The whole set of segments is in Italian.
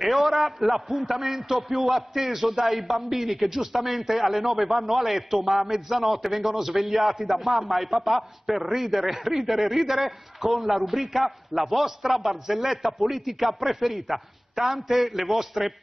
E ora l'appuntamento più atteso dai bambini che giustamente alle 9 vanno a letto, ma a mezzanotte vengono svegliati da mamma e papà per ridere, ridere, ridere con la rubrica La vostra barzelletta politica preferita. Tante le vostre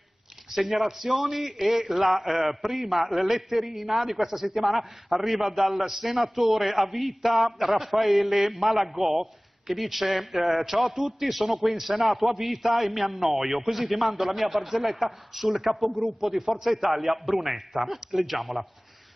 segnalazioni e la eh, prima letterina di questa settimana arriva dal senatore a vita Raffaele Malagò che dice eh, ciao a tutti, sono qui in Senato a vita e mi annoio, così vi mando la mia barzelletta sul capogruppo di Forza Italia Brunetta. Leggiamola.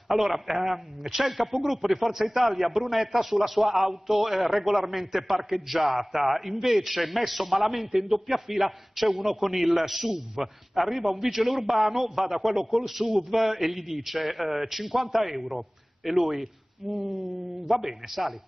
Allora, ehm, c'è il capogruppo di Forza Italia Brunetta sulla sua auto eh, regolarmente parcheggiata, invece messo malamente in doppia fila c'è uno con il SUV. Arriva un vigile urbano, va da quello col SUV e gli dice eh, 50 euro e lui mm, va bene, sali.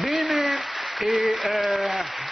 Bene, e eh,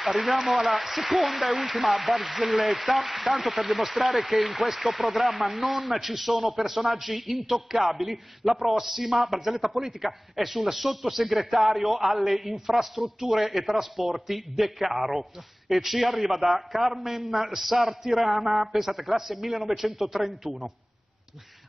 arriviamo alla seconda e ultima barzelletta, tanto per dimostrare che in questo programma non ci sono personaggi intoccabili. La prossima barzelletta politica è sul sottosegretario alle infrastrutture e trasporti De Caro e ci arriva da Carmen Sartirana, pensate, classe 1931.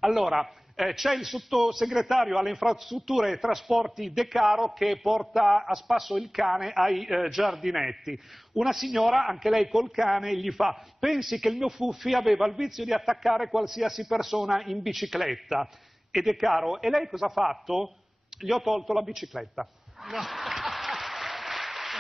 Allora, eh, c'è il sottosegretario alle infrastrutture e trasporti De Caro che porta a spasso il cane ai eh, giardinetti. Una signora, anche lei col cane, gli fa pensi che il mio Fuffi aveva il vizio di attaccare qualsiasi persona in bicicletta. E De Caro, e lei cosa ha fatto? Gli ho tolto la bicicletta. No.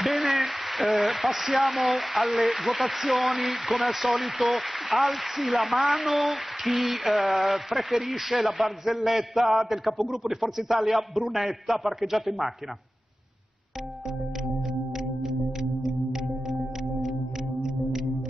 Bene, eh, passiamo alle votazioni. Come al solito alzi la mano chi eh, preferisce la barzelletta del capogruppo di Forza Italia Brunetta parcheggiato in macchina.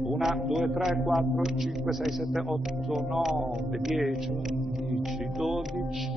Una, due, tre, quattro, cinque, sei, sette, otto, nove, dieci, undici, dodici.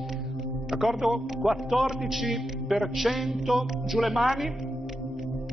D'accordo? 14%. Giù le mani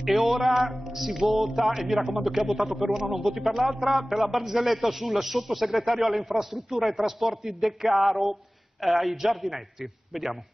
e ora si vota, e mi raccomando chi ha votato per una non voti per l'altra, per la barzelletta sul sottosegretario alle infrastrutture e trasporti De Caro eh, ai giardinetti. Vediamo.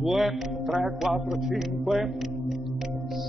Due, tre, quattro, cinque.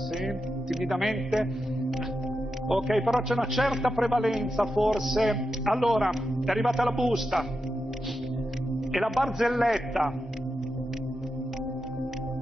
Sì, timidamente. Ok, però c'è una certa prevalenza forse. Allora, è arrivata la busta e la barzelletta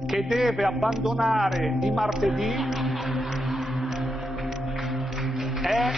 che deve abbandonare di martedì è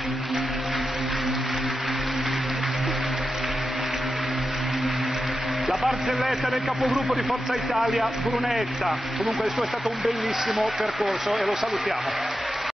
la barzelletta del capogruppo di Forza Italia Brunetta. Comunque questo è stato un bellissimo percorso e lo salutiamo.